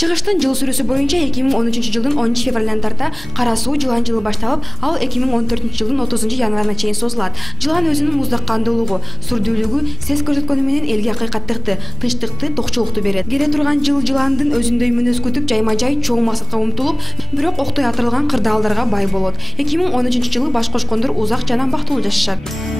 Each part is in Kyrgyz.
чыгыштын жыл сүрүүсү боюнча эки миң он үчүнчү жылдын онунчу февралынан тарта кара суу жылан жылы башталып ал эки миң он төртүнчү жылдын отузунчу январына чейин созулат. Жылан өзүнүн муздак кандуулугу сүрдүүлүгү сес көрсөткөнү менен элге акыйкаттыкты тынчтыкты токчулукту берет. Келе турган жыл жыландын өзүндөй мүнөз күтүп жайма жай чоң максатка умтулуп бирок октой атырылган кырдаалдарга бай болот. Эки миң он үчүнчү жылы баш кошкондор узак жана бактылуу жашашат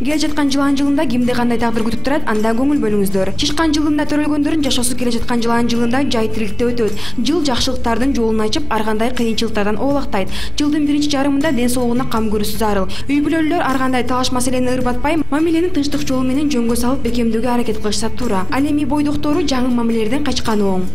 келе жаткан жылан жылында кимди кандай тагдыр күтүп турат анда көңүл бөлүңүздөр. Чычкан жылында төрөлгөндөрдүн жашоосу келе жаткан жылан жылында жай тириликте өтөт. Жыл жакшылыктардын жолун ачып ар кандай кыйынчылыктардан оолактайт жылдын биринчи жарымында ден соолугуна кам көрүүсү зарыл үй бүлөлүүлөр ар кандай талаш маселени ырбатпай мамилени тынчтык жолу менен жөнгө салып бекемдөөгө аракет кылышса туура. Ал эми бойдоктору жаңы мамилелерден качканы оң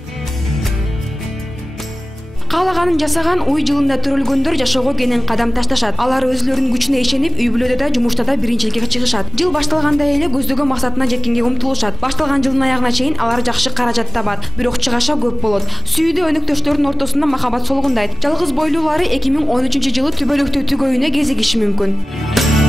каалаганын жасаган уй жылында төрөлгөндөр жашоого кенен кадам ташташат. Алар өзүлөрүнүн күчүнө ишенип үй бүлөдө да жумушта да биринчиликке чыгышат. Жыл башталгандай эле көздөгөн максатына жеткенге умтулушат. Башталган жылдын аягына чейин алар жакшы каражат табат. Бирок чыгаша көп болот. Сүйүүдө өнөктөштөрдүн ортосунда махабат солгундайт жалгыз бойлуулары эки миң он үчүнчү жылы түбөлүктү түгөйүнө кезигиши мүмкүн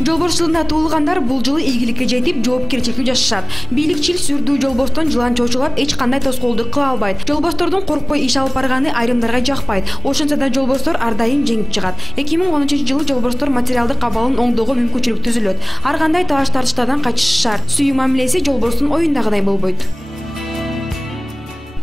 жолборс жылында туулгандар бул жылы ийгиликке жетип жоопкерчиликтүү жашашат. Бийликчил сүрдүү жолборстон жылан чоочулап эч кандай тоскоолдук кыла албайт. Жолборстордун коркпой иш алып барганы айрымдарга жакпайт. Ошентсе да жолборстор ар дайым жеңип чыгат. Эки миң он үчүнчү жылы жолборстор материалдык абалын оңдоого мүмкүнчүлүк түзүлөт. Ар кандай талаш тартыштардан качышы шарт сүйүү мамилеси жолборстун оюндагыдай болбойт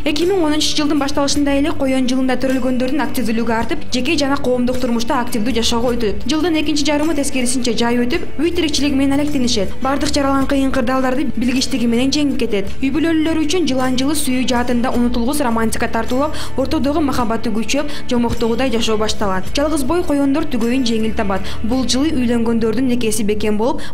эки миң онунчу жылдын башталышында эле коен жылында төрөлгөндөрдүн активдүүлүгү артып жеке жана коомдук турмушта активдүү жашоого өтөт. Жылдын экинчи жарымы тескерисинче жай өтүп үй тиричилиги менен алектенишет. Баардык жаралган кыйын кырдаалдарды билгичтиги менен жеңип кетет. Үй бүлөлүүлөр үчүн жылан жылы сүйүү жаатында унутулгус романтика тартуулап ортодогу махабаты күчөп жомоктогудай жашоо башталат. Жалгыз бой коендор түгөйүн жеңил табат. Бул жылы үйлөнгөндөрдүн некеси бекем болуп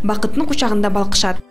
бакыттын кучагында балкышат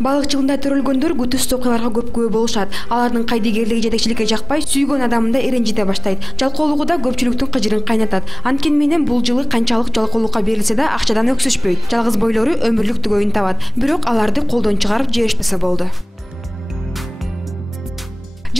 балык жылында төрөлгөндөр күтүүсүз окуяларга көп күбө болушат. Алардын кайдыгерлиги жетекчиликке жакпай сүйгөн адамында ренжите баштайт. Жалкоолугу да көпчүлүктүн кыжырын кайнатат. Анткени менен бул жылы канчалык жалкоолукка берилсе да акчадан өксүшпөйт. Жалгыз бойлору өмүрлүк түгөйүн табат. Бирок аларды колдон чыгарып жиберишпесе болду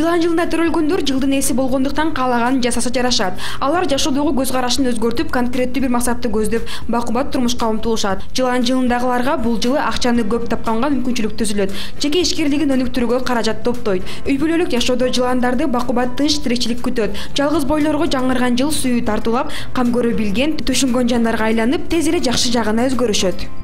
жылан жылында төрөлгөндөр жылдын ээси болгондуктан каалаганын жасаса жарашат. Алар жашоодогу көз карашын өзгөртүп конкреттүү бир максатты көздөп бакубат турмушка умтулушат. Жылан жылындагыларга бул жылы акчаны көп тапканга мүмкүнчүлүк түзүлөт. Жеке ишкерлигин өнүктүрүүгө каражат топтойт. Үй бүлөлүк жашоодо жыландарды бакубат тынч тиричилик күтөт. Жалгыз бойлорго жаңырган жыл сүйүү тартуулап кам көрө билген түшүнгөн жандарга айланып тез эле жакшы жагына өзгөрүшөт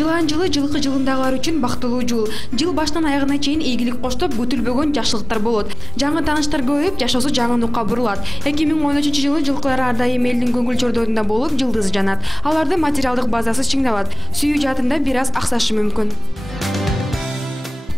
жылан жылы жылкы жылындагылар үчүн бактылуу жыл. Жыл башынан аягына чейин ийгилик коштоп күтүлбөгөн жакшылыктар болот. Жаңы тааныштар көбөйүп жашоосу жаңы нукка бурулат эки миң он үчүнчү жылы жылкылар ар дайым элдин көңүл чордоорунда болуп жылдызы жанат. Алардын материалдык базасы чыңдалат. Сүйүү жаатында бир аз аксашы мүмкүн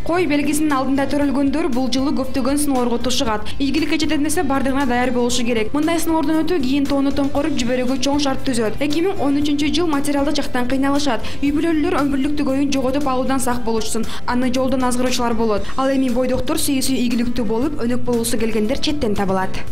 кой белгисинин алдында төрөлгөндөр бул жылы көптөгөн сыноолорго тушугат ийгиликке жетем десе баардыгына даяр болушу керек. Мындай сыноолордон өтүү кийин тоону тоңкоруп жиберүүгө чоң шарт түзөт. Эки миң он үчүнчү жыл материалдык жактан кыйналышат. Үй бүлөлүүлөр өмүрлүк түгөйүн жоготуп алуудан сак болушсун. Аны жолдон азгыруучулар болот. Ал эми бойдоктор сүйүүсү ийгиликтүү болуп өнөк болгусу келгендер четтен табылат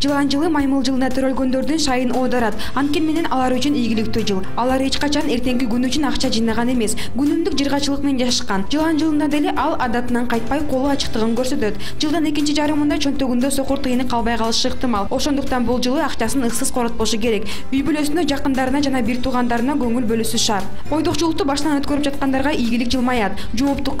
жылан жылы маймыл жылында төрөлгөндөрдүн шайын оодарат анткени менен алар үчүн ийгиликтүү жыл. Алар эч качан эртеңки күн үчүн акча жыйнаган эмес. Күнүмдүк жыргачылык менен жашашкан жылан жылында деле ал адатынан кайтпай колу ачыктыгын көрсөтөт. Жылдын экинчи жарымында чөнтөгүндө сокур тыйыны калбай калышы ыктымал. Ошондуктан бул жылы акчасын ыксыз коротпошу керек. Үй бүлөсүнө жакындарына жана бир туугандарына көңүл бөлүүсү шарт. Бойдокчулукту башынан өткөрүп жаткандарга ийгилик жылмаят. Жооптук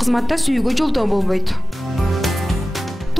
кызматта сүйүүгө жолтоо болбойт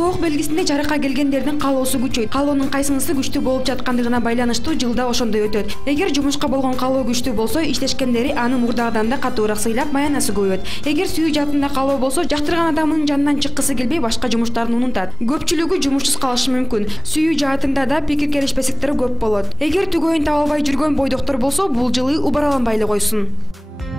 тоок белгисинде жарыкка келгендердин каалоосу күчөйт. Каалоонун кайсынысы күчтүү болуп жаткандыгына байланыштуу жылда ошондой өтөт. Эгер жумушка болгон каалоо күчтүү болсо иштешкендери аны мурдагыдан да катуураак сыйлап маянасы көбөйөт эгер сүйүү жаатында каалоо болсо жактырган адамынын жанынан чыккысы келбей башка жумуштарын унутат. Көпчүлүгү жумушсуз калышы мүмкүн. Сүйүү жаатында да пикир келишпестиктер көп болот. Эгер түгөйүн таба албай жүргөн бойдоктор болсо бул жылы убараланбай эле койсун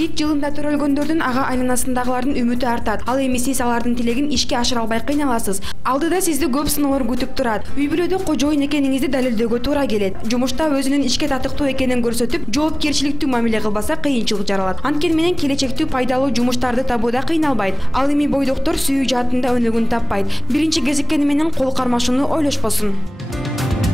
ит жылында төрөлгөндөрдүн ага айланасындагылардын үмүтү артат. Ал эми сиз алардын тилегин ишке ашыра албай кыйналасыз. Алдыда сизди көп сыноолор күтүп турат. Үй бүлөдө кожоюн экениңизди далилдөөгө туура келет. Жумушта өзүнүн ишке татыктуу экенин көрсөтүп жоопкерчиликтүү мамиле кылбаса кыйынчылык жаралат. Анткени менен келечектүү пайдалуу жумуштарды табууда кыйналбайт. Ал эми бойдоктор сүйүү жаатында өнүгүүнү таппайт. Биринчи кезиккени менен кол кармашууну ойлошпосун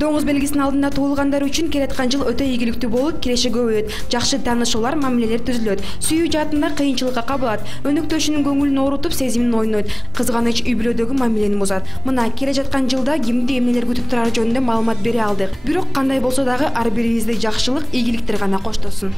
доңуз белгисинин алдында туулгандар үчүн келаткан жыл өтө ийгиликтүү болуп киреше көбөйөт. Жакшы таанышуулар мамилелер түзүлөт. Сүйүү жаатында кыйынчылыкка кабылат. Өнөктөшүнүн көңүлүн оорутуп сезимин ойнойт. Кызганыч үй бүлөдөгү мамилени бузат. Мына келе жаткан жылда кимди эмнелер күтүп турары жөнүндө маалымат бере алдык. Бирок кандай болсо дагы ар бирибизди жакшылык ийгиликтер гана коштосун